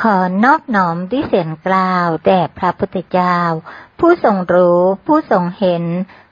ขอนอบน้อมด้วยเสียงกล่าวแด่พระพุทธเจ้า ผู้ทรงรู้ ผู้ทรงเห็น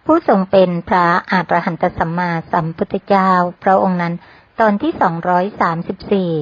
ผู้ทรงเป็นพระอาหารหันตสัมมาสัมพุทธเจ้า พระองค์นั้น ตอนที่สองร้อยสามสิบสี่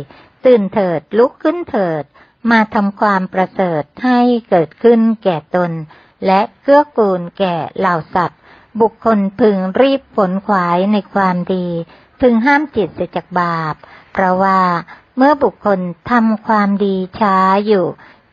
ตื่นเถิดลุกขึ้นเถิด มาทำความประเสริฐให้เกิดขึ้นแก่ตน และเกื้อกูลแก่เหล่าสัตว์ บุคคลพึงรีบผลขวายในความดี พึงห้ามจิตเสียจากบาป เพราะว่า เมื่อบุคคลทำความดีช้าอยู่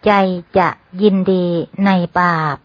ใจจะยินดีในบาป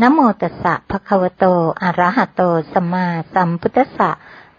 นะโมตัสสะภะคะวะโตอะระหะโตสัมมาสัมพุทธัสสะ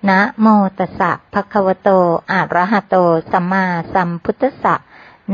นะโมตัสสะภะคะวะโตอะระหะโตสัมมาสัมพุทธัสสะ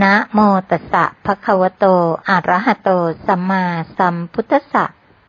นะโมตัสสะภะคะวะโตอะระหะโตสัมมาสัมพุทธัสสะ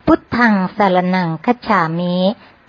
พุทธังสารนังคัจฉามิ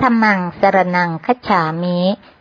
ธัมมังสารนังคัจฉามิ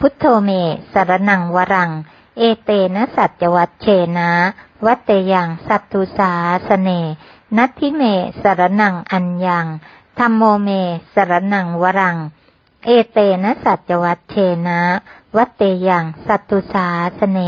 พุทโธเมสรนังวรัง เอเตนะสัจวัตเชนะ วัตเตยังสัตตุสาสเน นัตทิเมสรนังอัญญังธรรมโมเมสรนังวรัง เอเตนะสัจวัตเชนะ วัตเตยังสัตตุสาสเน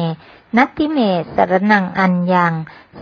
นัตทิเมสรนังอัญญัง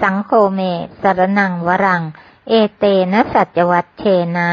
สังโฆเมสรนังวรัง เอเตนะสัจวัตเชนะ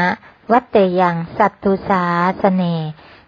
วัตเตยังสัตตุสาสเน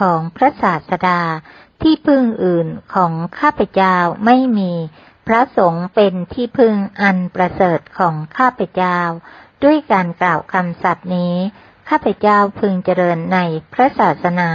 ของพระศาสดาที่พึ่งอื่นของข้าพเจ้าไม่มี พระสงฆ์เป็นที่พึ่งอันประเสริฐของข้าพเจ้า ด้วยการกล่าวคำสัตย์นี้ ข้าพเจ้าพึงเจริญในพระศาสนา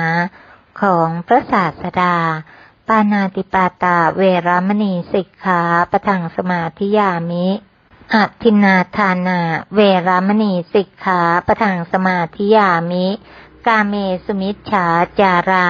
ของพระศาสดา ปานาติปาตาเวรามณีสิกขาปะทังสมาธิยามิอัทินาทานา เวรามณีสิกขาปะทังสมาธิยามิ กาเมสุมิชฌาจารา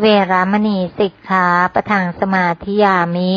เวรามณีสิกขาปะทังสมาธิยามิ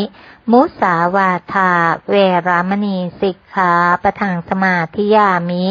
มุสาวาทา เวรามณีสิกขาปะทังสมาธิยามิ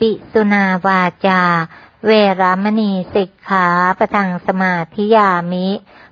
ปิสุนาวาจา เวรามณีสิกขาปะทังสมาธิยามิ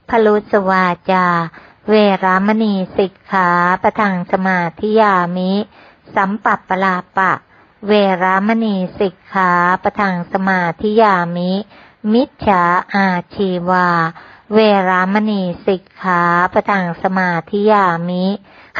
พลุสวาจา เวรามณีสิกขาปะทังสมาธิยามิ สัมปัปปลาปะ เวรามณีสิกขาปะทังสมาธิยามิ มิจฉาอาชีวา เวรามณีสิกขาปะทังสมาธิยามิ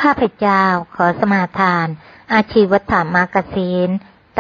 ข้าพเจ้าขอสมาทาน อาชีวธรรมากสิน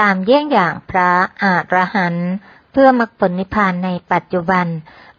ตามเยี่ยงอย่างพระอาหรหันต์เพื่อมรรคผลนิพพานในปัจจุบัน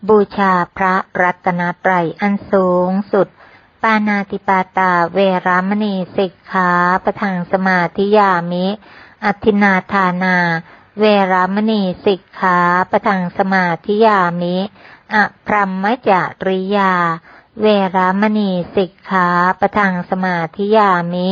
บูชาพระรัตนตรัยอันสูงสุด ปานาติปาตาเวรามณีสิกขาปะทังสมาธิยามิ อธินาทานา เวรามณีสิกขาประทังสมาธิยามิอพรหมจาริยา เวรามณีสิกขาประทังสมาธิยามิ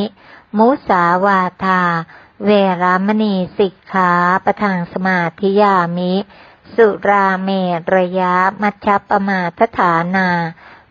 มุสาวาทา เวรามณีสิกขาประทังสมาธิยามิ สุราเมระยะมัชฌปมาทฐานา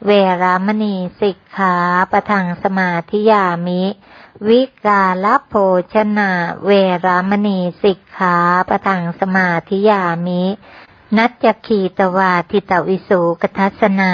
เวรามณีสิกขาประทังสมาธิยามิ วิกาลโภชนาเวรามณีสิกขาปะทังสมาธิยามิ นัจจคีตวาทิตวิสุกทัสนา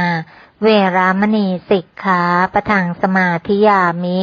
เวรามณีสิกขาปะทังสมาธิยามิ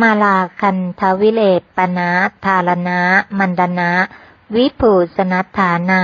มาลาคันทวิเลปนะทาลนะมันดนะ วิภูสนัฐานา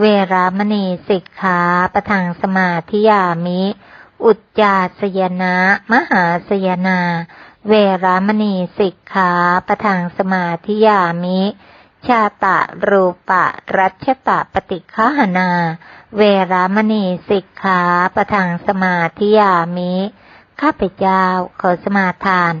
เวรามณีสิกขาปะทังสมาธิยามิ อุจจาสยนะ มหาสยนา เวรามณีสิกขาปะทังสมาธิยามิ ชาตะรูปะรัชตะปฏิฆาหนา เวรามณีสิกขาปะทังสมาธิยามิ ข้าพเจ้าขอสมาทาน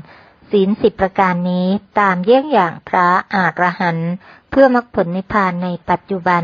ศีลสิบประการนี้ตามเยี่ยงอย่างพระอรหันต์เพื่อมรรคผลนิพพานในปัจจุบัน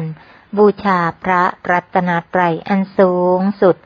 บูชาพระรัตนตรัยอันสูงสุด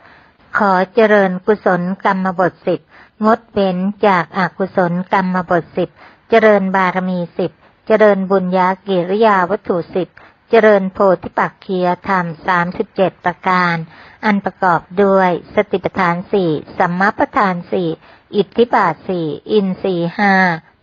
ขอเจริญกุศลกรรมบทสิบ งดเว้นจากอากุศลกรรมบทสิบเจริญบารมีสิบเจริญบุญญากิริยาวัตถุสิบเจริญโพธิปักเคียธรรมสามสิบเจ็ดประการ อันประกอบด้วยสติปัฏฐานสี่สัมมาปัฏฐานสี่อิทธิบาทสี่อินสี่ห้า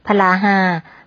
พลาห้า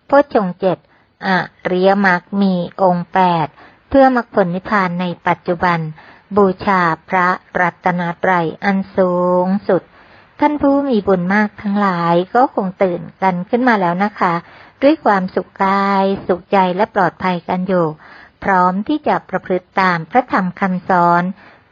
โพชงเจ็ดอริยมรรคมีองค์แปดเพื่อมรรคผลนิพพานในปัจจุบัน บูชาพระรัตนตรัยอันสูงสุด ท่านผู้มีบุญมากทั้งหลายก็คงตื่นกันขึ้นมาแล้วนะคะ ด้วยความสุขกาย สุขใจและปลอดภัยกันอยู่ พร้อมที่จะประพฤติตามพระธรรมคำสอน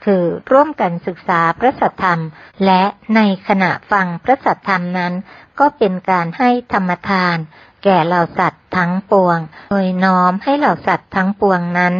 คือร่วมกันศึกษาพระสัทธรรม และในขณะฟังพระสัทธรรมนั้น ก็เป็นการให้ธรรมทาน แก่เหล่าสัตว์ทั้งปวง โดยน้อมให้เหล่าสัตว์ทั้งปวงนั้น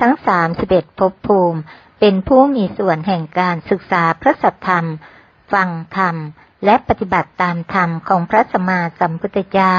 ทั้งสามสิบเอ็ดภพภูมิ เป็นผู้มีส่วนแห่งการศึกษาพระสัทธรรม ฟังธรรมและปฏิบัติตามธรรมของพระสมมาสัมพุทธเจ้า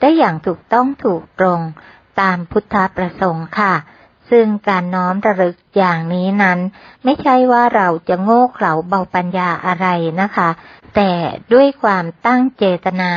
ได้อย่างถูกต้องถูกตรงตามพุทธประสงค์ค่ะ ซึ่งการน้อมระลึกอย่างนี้นั้น ไม่ใช่ว่าเราจะโง่เขลาเบาปัญญาอะไรนะคะ แต่ด้วยความตั้งเจตนา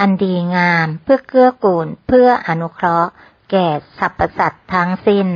อันดีงามเพื่อเกื้อกูลเพื่ออนุเคราะห์ แก่สรรพสัตว์ทั้งสิ้น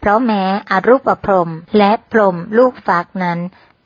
เพราะแม้อรูปพรมและพรหมลูกฟักนั้น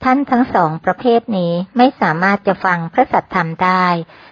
ท่านทั้งสองประเภทนี้ไม่สามารถจะฟังพระสัทธรรมได้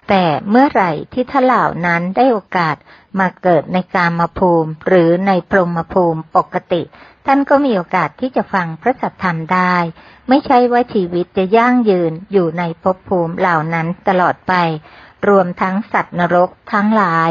แต่เมื่อไหร่ที่ท่านเหล่านั้นได้โอกาสมาเกิดในกามภูมิ หรือในพรหมภูมิปกติ ท่านก็มีโอกาสที่จะฟังพระสัทธรรมได้ ไม่ใช่ว่าชีวิตจะยั่งยืนอยู่ในภพภูมิเหล่านั้นตลอดไป รวมทั้งสัตว์นรกทั้งหลาย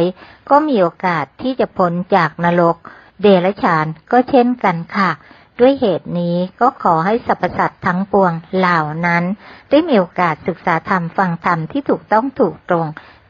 ก็มีโอกาสที่จะพ้นจากนรก เดรัจฉานก็เช่นกันค่ะ ด้วยเหตุนี้ก็ขอให้สรรพสัตว์ทั้งปวงเหล่านั้น ได้มีโอกาสศึกษาธรรมฟังธรรมที่ถูกต้องถูกตรง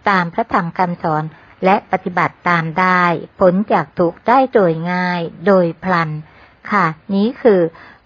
ตามพระธรรมคำสอนและปฏิบัติตามได้ผลจากถูกได้โดยง่ายโดยพลัน ค่ะ นี้คือ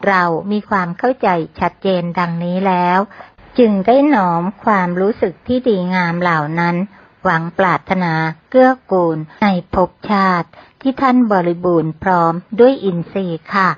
เรามีความเข้าใจชัดเจนดังนี้แล้ว จึงได้หนอมความรู้สึกที่ดีงามเหล่านั้น หวังปรารถนาเกื้อกูลในภพชาติที่ท่านบริบูรณ์พร้อมด้วยอินทรีย์ค่ะ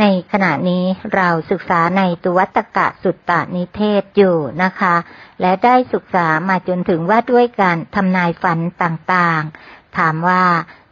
ในขณะนี้เราศึกษาในตุวัตกะสุตตานิเทศอยู่นะคะ และได้ศึกษามาจนถึงว่าด้วยการทำนายฝันต่างๆ ถามว่า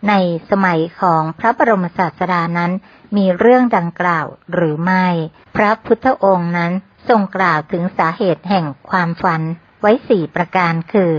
ในสมัยของพระบรมศาสดานั้น มีเรื่องดังกล่าวหรือไม่ พระพุทธองค์นั้นทรงกล่าวถึงสาเหตุแห่งความฝันไว้สี่ประการคือ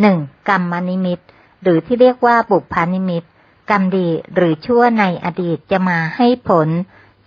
หนึ่งกรรมนิมิต หรือที่เรียกว่าบุพพานิมิต กรรมดีหรือชั่วในอดีตจะมาให้ผล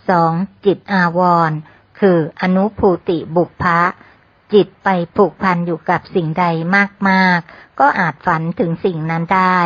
สองจิตอาวรณ์คืออนุภูติบุพภะจิตไปผูกพันอยู่กับสิ่งใดมากๆ ก็อาจฝันถึงสิ่งนั้นได้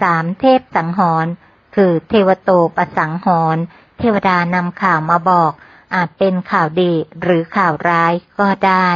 สามเทพสังหรณ์คือเทวโตประสังหรณ์เทวดานำข่าวมาบอก อาจเป็นข่าวดีหรือข่าวร้ายก็ได้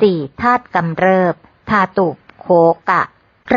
สี่ธาตุกำเริบธาตุโคกะ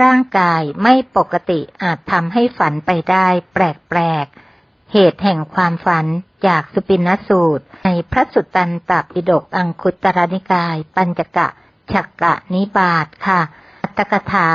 ร่างกายไม่ปกติอาจทำให้ฝันไปได้แปลกๆ เหตุแห่งความฝัน จากสุปินสูตร ในพระสุตตันตปิฎกอังคุตรนิกาย ปัญจกะฉักกะนิบาตค่ะอัตถกถา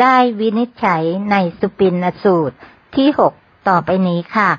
ได้วินิจฉัยในสุปินสูตรที่หกต่อไปนี้ค่ะ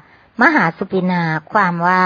มหาสุปินาความว่า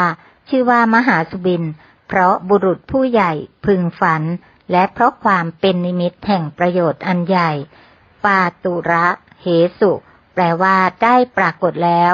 ชื่อว่ามหาสุบิน เพราะบุรุษผู้ใหญ่พึงฝัน และเพราะความเป็นนิมิตแห่งประโยชน์อันใหญ่ ปาตุระเหสุ แปลว่าได้ปรากฏแล้ว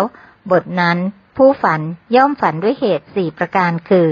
บทนั้น ผู้ฝันย่อมฝันด้วยเหตุสี่ประการคือ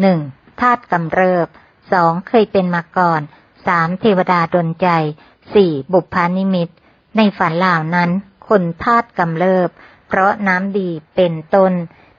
หนึ่งธาตุกำเริบสองเคยเป็นมาก่อนสามเทวดาดนใจสี่บุพพานิมิต ในฝันเหล่านั้น คนธาตุกำเริบ เพราะน้ำดีเป็นต้น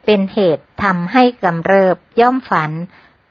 เป็นเหตุทำให้กำเริบย่อมฝัน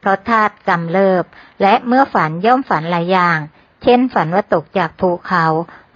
เพราะธาตุกำเริบ และเมื่อฝันย่อมฝันหลายอย่าง เช่นฝันว่าตกจากภูเขา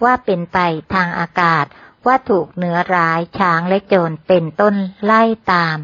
ว่าเป็นไปทางอากาศ ว่าถูกเนื้อร้ายช้างและโจรเป็นต้นไล่ตาม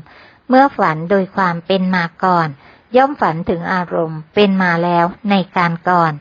เมื่อฝันโดยความเป็นมาก่อน ย่อมฝันถึงอารมณ์เป็นมาแล้วในการก่อน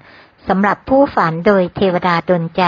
สำหรับผู้ฝันโดยเทวดาดนใจ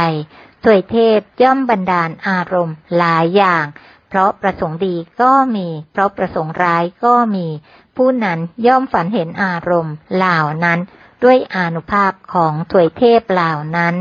ถวยเทพย่อมบันดาลอารมณ์หลายอย่าง เพราะประสงค์ดีก็มี เพราะประสงค์ร้ายก็มี ผู้นั้นย่อมฝันเห็นอารมณ์เหล่านั้น ด้วยอนุภาพของถวยเทพเหล่านั้น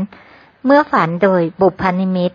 เมื่อฝันโดยบุพนิมิต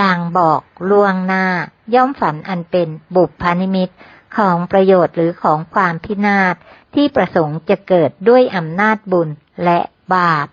ลางบอกล่วงหน้า ย่อมฝันอันเป็นบุพนิมิตของประโยชน์หรือของความพินาศที่ประสงค์จะเกิดด้วยอำนาจบุญและบาป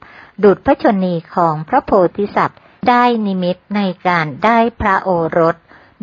ดุจพระชนีของพระโพธิสัตว์ได้นิมิตในการได้พระโอรส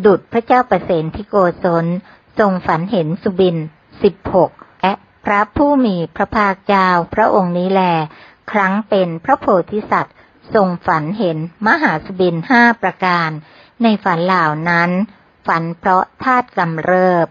ดุจพระเจ้าประเสนที่โกศลทรงฝันเห็นสุบินสิบหกและพระผู้มีพระภาคเจ้าพระองค์นี้แล ครั้งเป็นพระโพธิสัตว์ ทรงฝันเห็นมหาสบินห้าประการ ในฝันเหล่านั้น ฝันเพราะธาตุกำเริบ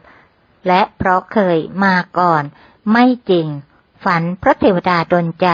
และเพราะเคยมาก่อน ไม่จริง ฝันเพราะเทวดาดนใจ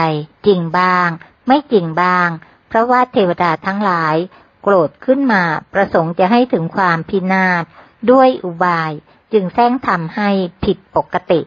จริงบ้าง ไม่จริงบ้าง เพราะว่าเทวดาทั้งหลาย โกรธขึ้นมาประสงค์จะให้ถึงความพินาศด้วยอุบายจึงแซงทำให้ผิดปกติ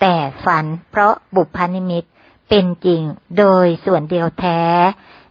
แต่ฝันเพราะบุพนิมิตเป็นจริงโดยส่วนเดียวแท้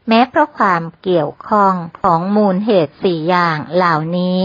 แม้เพราะความเกี่ยวข้องของมูลเหตุสี่อย่างเหล่านี้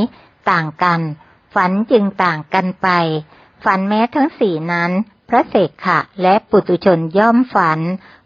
ต่างกัน ฝันจึงต่างกันไป ฝันแม้ทั้งสี่นั้น พระเสกขะและปุตุชนย่อมฝัน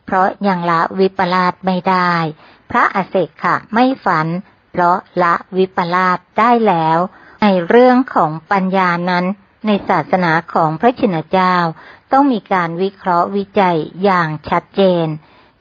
เพราะยังละวิปลาสไม่ได้ พระอเสกขะไม่ฝัน เพราะละวิปลาสได้แล้ว ในเรื่องของปัญญานั้นในศาสนาของพระชินเจ้า ต้องมีการวิเคราะห์วิจัยอย่างชัดเจน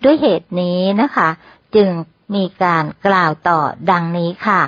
ด้วยเหตุนี้นะคะ จึงมีการกล่าวต่อดังนี้ค่ะ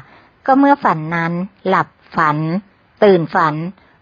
ก็เมื่อฝันนั้น หลับฝัน ตื่นฝัน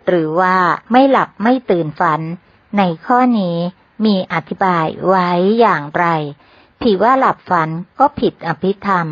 หรือว่าไม่หลับไม่ตื่นฝัน ในข้อนี้มีอธิบายไว้อย่างไรผีว่าหลับฝันก็ผิดอภิธรรม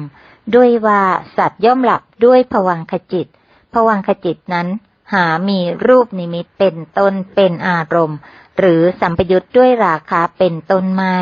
ด้วยว่าสัตว์ย่อมหลับด้วยผวังขจิตผวังขจิตนั้น หามีรูปนิมิตเป็นต้นเป็นอารมณ์ หรือสัมปยุตด้วยราคาเป็นต้นไม้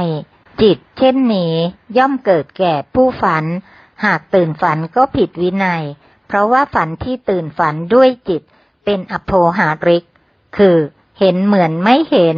จิตเช่นนี้ย่อมเกิดแก่ผู้ฝัน หากตื่นฝันก็ผิดวินัย เพราะว่าฝันที่ตื่นฝันด้วยจิตเป็นอโภหาริก คือเห็นเหมือนไม่เห็น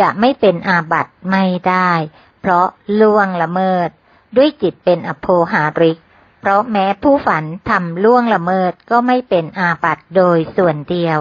จะไม่เป็นอาบัตไม่ได้ เพราะล่วงละเมิด ด้วยจิตเป็นอโภหาริก เพราะแม้ผู้ฝันทำล่วงละเมิดก็ไม่เป็นอาบัตโดยส่วนเดียว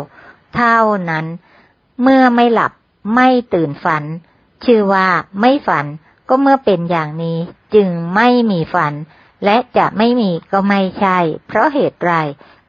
เท่านั้น เมื่อไม่หลับไม่ตื่นฝัน ชื่อว่าไม่ฝัน ก็เมื่อเป็นอย่างนี้จึงไม่มีฝัน และจะไม่มีก็ไม่ใช่ เพราะเหตุไร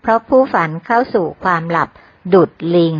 เพราะผู้ฝันเข้าสู่ความหลับดุดลิง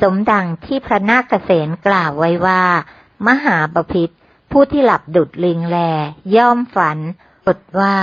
สมดังที่พระนาคเษนกล่าวไว้ว่า มหาบพิษผู้ที่หลับดุดลิงแล ย่อมฝันบทว่า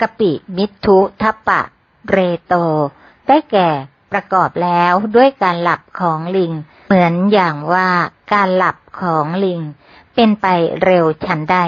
กปิมิทุทัปปะเรโต ได้แก่ประกอบแล้วด้วยการหลับของลิง เหมือนอย่างว่าการหลับของลิง เป็นไปเร็วฉันใด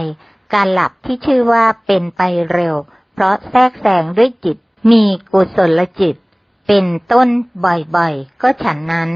การหลับที่ชื่อว่าเป็นไปเร็ว เพราะแทรกแซงด้วยจิต มีกุศลจิต เป็นต้นบ่อยๆ ก็ฉันนั้น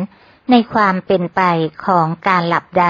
ในความเป็นไปของการหลับใด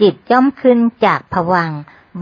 จิตย่อมขึ้นจากผวัง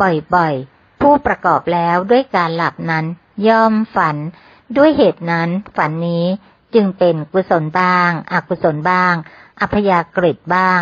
บ่อยๆ ผู้ประกอบแล้วด้วยการหลับนั้น ย่อมฝัน ด้วยเหตุนั้นฝันนี้จึงเป็นกุศลบ้าง อกุศลบ้าง อัพยากฤิบ้าง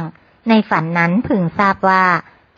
ในฝันนั้นพึงทราบว่า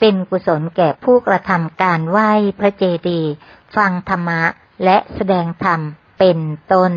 เป็นกุศลแก่ผู้กระทำการไหว้พระเจดีย์ฟังธรรมะและแสดงธรรมเป็นต้น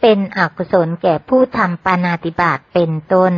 เป็นอกุศลแก่ผู้ทำปานาติบาตเป็นต้น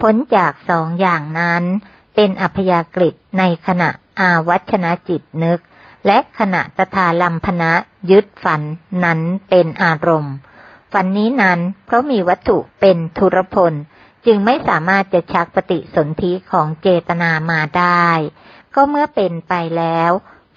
พ้นจากสองอย่างนั้น เป็นอัพยากฤิในขณะอาวัชนะจิตนึก และขณะตถาลัมพนะยึดฝันนั้นเป็นอารมณ์ ฝันนี้นั้นเพราะมีวัตถุเป็นทุรพล จึงไม่สามารถจะชักปฏิสนธิของเจตนามาได้ ก็เมื่อเป็นไปแล้ว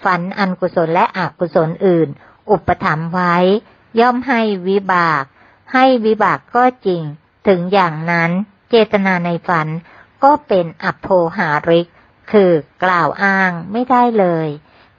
ฝันอันกุศลและอกุศลอื่น อุปถัมภ์ไว้ ย่อมให้วิบาก ให้วิบากก็จริง ถึงอย่างนั้น เจตนาในฝันก็เป็นอโภหาริก คือกล่าวอ้างไม่ได้เลย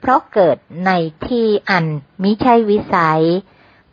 เพราะเกิดในที่อันมิใช่วิสัย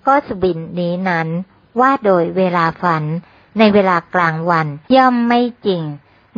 ก็สบินนี้นั้นว่าโดยเวลาฝัน ในเวลากลางวันย่อมไม่จริง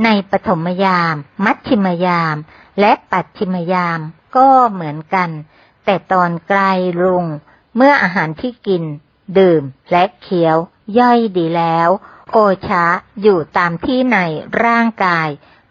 ในปฐมยาม มัชชิมยาม และปัจฉิมยามก็เหมือนกัน แต่ตอนไกลรุง เมื่ออาหารที่กิน ดื่มและเคี้ยว ย่อยดีแล้ว โอชะอยู่ตามที่ในร่างกาย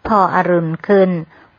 พออรุณขึ้น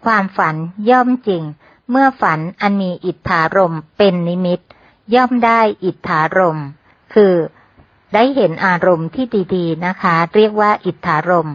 ความฝันย่อมจริง เมื่อฝันอันมีอิทธารมเป็นนิมิต ย่อมได้อิทธารมคือ ได้เห็นอารมณ์ที่ดี ๆ นะคะ เรียกว่าอิทธารม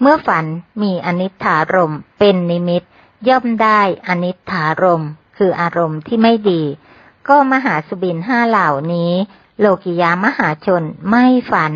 เมื่อฝันมีอนิถารมเป็นนิมิต ย่อมได้อนิถารมคืออารมณ์ที่ไม่ดี ก็มหาสุบินห้าเหล่านี้ โลกิยามหาชนไม่ฝัน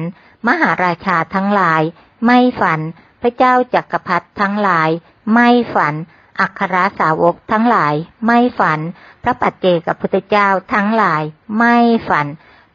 มหาราชาทั้งหลาย ไม่ฝัน พระเจ้าจักรพรรดิทั้งหลาย ไม่ฝัน อัครสาวกทั้งหลาย ไม่ฝัน พระปัจเจกพุทธเจ้าทั้งหลาย ไม่ฝัน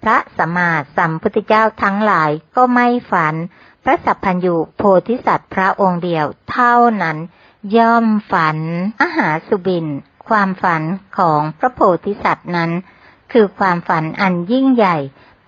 พระสัมมาสัมพุทธเจ้าทั้งหลายก็ไม่ฝัน พระสัพพัญญูโพธิสัตว์พระองค์เดียวเท่านั้น ย่อมฝันมหาสุบิน ความฝันของพระโพธิสัตว์นั้น คือความฝันอันยิ่งใหญ่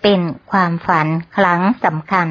เป็นความฝันครั้งสำคัญ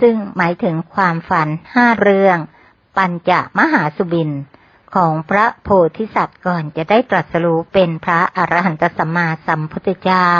ซึ่งหมายถึงความฝันห้าเรื่อง ปัญจมหาสุบินของพระโพธิสัตว์ก่อนจะได้ตรัสรู้เป็นพระอรหันตสัมมาสัมพุทธเจ้า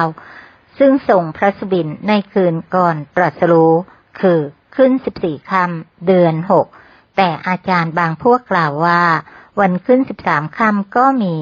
ซึ่งส่งพระสุบินในคืนก่อนตรัสรู้คือขึ้นสิบสี่ค่ำเดือนหกแต่อาจารย์บางพวกกล่าวว่า วันขึ้นสิบสามค่ำก็มี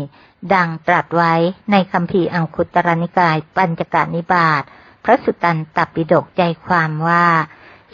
ดังตรัสไว้ในคำพีอังคุตรนิกายปัญจกานิบาตพระสุตตันตปิฎกใจความว่า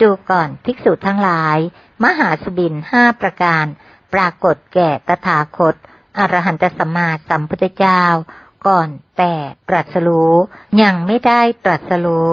ดูก่อนภิกษุทั้งหลาย มหาสุบินห้าประการ ปรากฏแก่ตถาคต อรหันตสัมมาสัมพุทธเจ้า ก่อนแต่ตรัสรู้ยังไม่ได้ตรัสรู้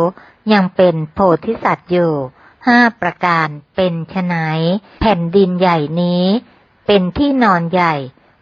ยังเป็นโพธิสัตว์อยู่ห้าประการเป็นไฉนแผ่นดินใหญ่นี้ เป็นที่นอนใหญ่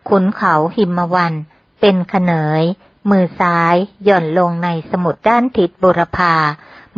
ขุนเขาหิมวัน เป็นขเนย มือซ้ายหย่อนลงในสมุดด้านทิศบุรพา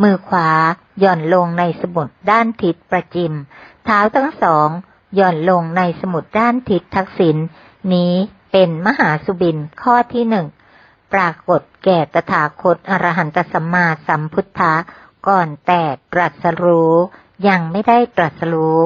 มือขวาหย่อนลงในสมุดด้านทิศประจิม เท้าทั้งสองหย่อนลงในสมุดด้านทิศทักษิณนี้เป็นมหาสุบินข้อที่หนึ่ง ปรากฏแก่ตถาคตอรหันตสัมมาสัมพุทธะก่อนแต่ตรัสรู้ยังไม่ได้ตรัสรู้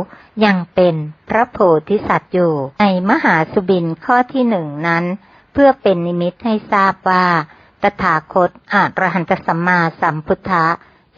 ยังเป็นพระโพธิสัตว์อยู่ ในมหาสุบินข้อที่หนึ่งนั้น เพื่อเป็นนิมิตให้ทราบว่า ตถาคตอรหันตสัมมาสัมพุทธะ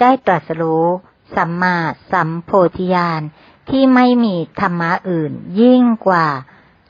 ได้ตรัสรู้สัมมาสัมโพธิญาณที่ไม่มีธรรมะอื่นยิ่งกว่า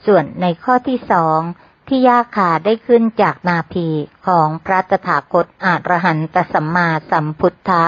ส่วนในข้อที่สอง ที่ยาขาได้ขึ้นจากนาภีของพระตถาคตอรหันตสัมมาสัมพุทธะ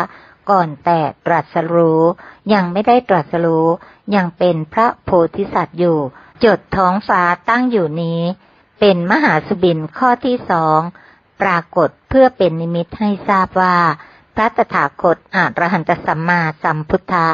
ก่อนแต่ตรัสรู้ ยังไม่ได้ตรัสรู้ ยังเป็นพระโพธิสัตว์อยู่ จดท้องฟ้าตั้งอยู่นี้ เป็นมหาสุบินข้อที่สอง ปรากฏเพื่อเป็นนิมิตให้ทราบว่า พระตถาคตอรหันตสัมมาสัมพุทธะ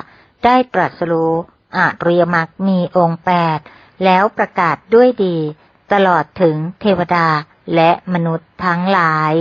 ได้ตรัสรู้อาริยมรรคมีองค์แปด แล้วประกาศด้วยดี ตลอดถึงเทวดาและมนุษย์ทั้งหลาย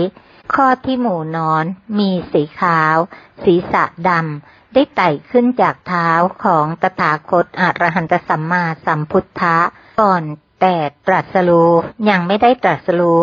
ข้อที่หมู่นอนมีสีขาว ศีรษะดำ ได้ไต่ขึ้นจากเท้าของตถาคตอรหันตสัมมาสัมพุทธะก่อนแต่ตรัสรู้ยังไม่ได้ตรัสรู้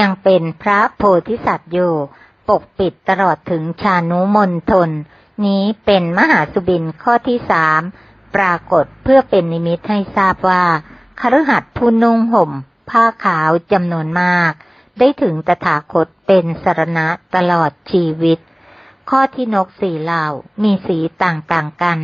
ยังเป็นพระโพธิสัตว์อยู่ ปกปิดตลอดถึงชานุมนทน นี้เป็นมหาสุบินข้อที่สามปรากฏเพื่อเป็นนิมิตให้ทราบว่าคฤหัสถ์ผู้นุ่งห่ม ผ้าขาวจำนวนมาก ได้ถึงตถาคตเป็นสรณะตลอดชีวิต ข้อที่นกสี่เหล่ามีสีต่างๆกัน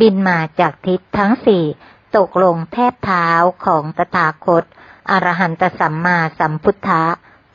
บินมาจากทิศทั้งสี่ตกลงแทบเท้าของตถาคต อรหันตสัมมาสัมพุทธะ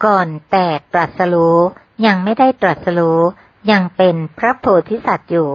ก่อนแต่ตรัสรู้ยังไม่ได้ตรัสรู้ยังเป็นพระโพธิสัตว์อยู่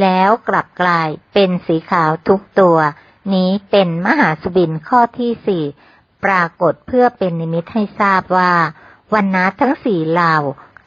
แล้วกลับกลายเป็นสีขาวทุกตัว นี้เป็นมหาสุบินข้อที่สี่ ปรากฏเพื่อเป็นนิมิตให้ทราบว่า วันนาทั้งสี่เหล่า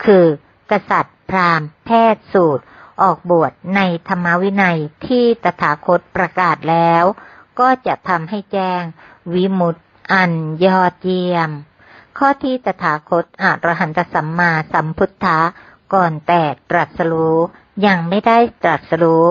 คือ กษัตริย์ พราหมณ์ แพทย์สูตร ออกบวชในธรรมวินัยที่ตถาคตประกาศแล้ว ก็จะทำให้แจ้ง วิมุตติอันยอดเยี่ยม ข้อที่ตถาคตอรหันตสัมมาสัมพุทธะก่อนแต่ตรัสรู้ยังไม่ได้ตรัสรู้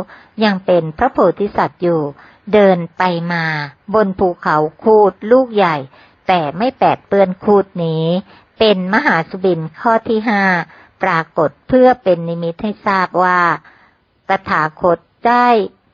ยังเป็นพระโพธิสัตว์อยู่ เดินไปมา บนภูเขาคูดลูกใหญ่ แต่ไม่แปดเปื้อนคูดนี้ เป็นมหาสุบินข้อที่ห้าปรากฏเพื่อเป็นนิมิตให้ทราบว่า ตถาคตได้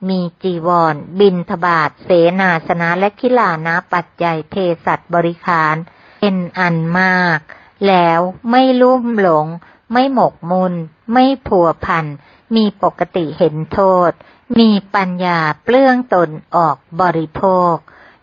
มีจีวร บินทบาทเสนาสนะและขิลานะปัจจัยเทสัตบริคาร เป็นอันมาก แล้วไม่ลุ่มหลง ไม่หมกมุน ไม่ผัวพัน มีปกติเห็นโทษ มีปัญญาเปลื้องตนออกบริโภค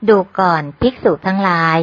ดูก่อนภิกษุทั้งหลาย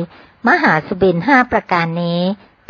มหาสุบินห้าประการนี้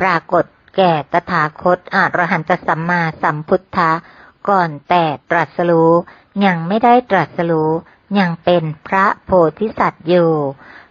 ปรากฏแก่ตถาคตอรหันตสัมมาสัมพุทธะก่อนแต่ตรัสรู้ยังไม่ได้ตรัสรู้ยังเป็นพระโพธิสัตว์อยู่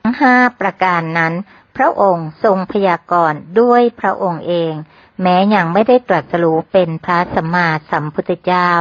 ทั้งห้าประการนั้นพพระองค์ทรงพยากรณ์ด้วยพระองค์เอง แม้ยังไม่ได้ตรัสรู้เป็นพระสัมมาสัมพุทธเจ้า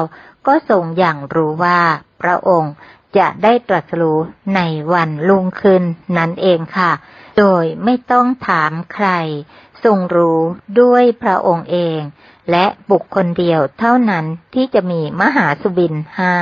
ก็ทรงอย่างรู้ว่าพระองค์จะได้ตรัสรู้ในวันลุ่งขึ้นนั่นเองค่ะ โดยไม่ต้องถามใคร ทรงรู้ด้วยพระองค์เอง และบุคคลเดียวเท่านั้นที่จะมีมหาสุบินห้า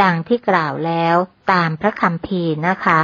ดังที่กล่าวแล้วตามพระคำพีนะคะ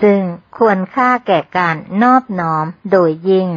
ซึ่งควรค่าแก่การนอบน้อมโดยยิ่ง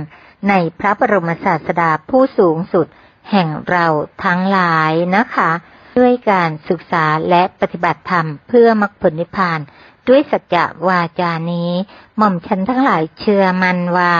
ในพระบรมศาสดาผู้สูงสุดแห่งเราทั้งหลายนะคะ ด้วยการศึกษาและปฏิบัติธรรมเพื่อมรรคผลนิพพาน ด้วยสัจจะวาจานี้ หม่อมฉันทั้งหลายเชื่อมันว่า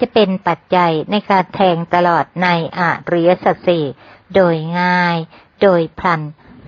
จะเป็นปัจจัยในการแทงตลอดในอริยสัจสี่โดยง่าย โดยพลัน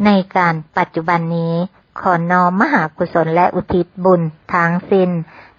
ในการปัจจุบันนี้ขอน้อมมหากุศลและอุทิศบุญทั้งสิ้น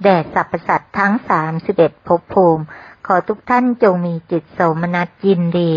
แด่สรรพสัตว์ทั้งสามสิบเอ็ดภพภูมิ ขอทุกท่านจงมีจิตโสมนัสยินดี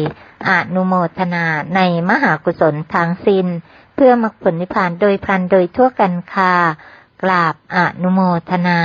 อนุโมทนาในมหากุศลทั้งสิ้น เพื่อมรรคผลนิพพานโดยพลันโดยทั่วกันค่ะกราบอนุโมทนา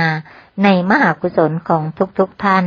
ในมหากุศลของทุกๆทท่าน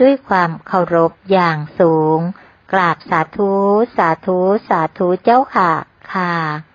ด้วยความเคารพอย่างสูง กราบสาธุ สาธุ สาธุเจ้าค่ะค่ะ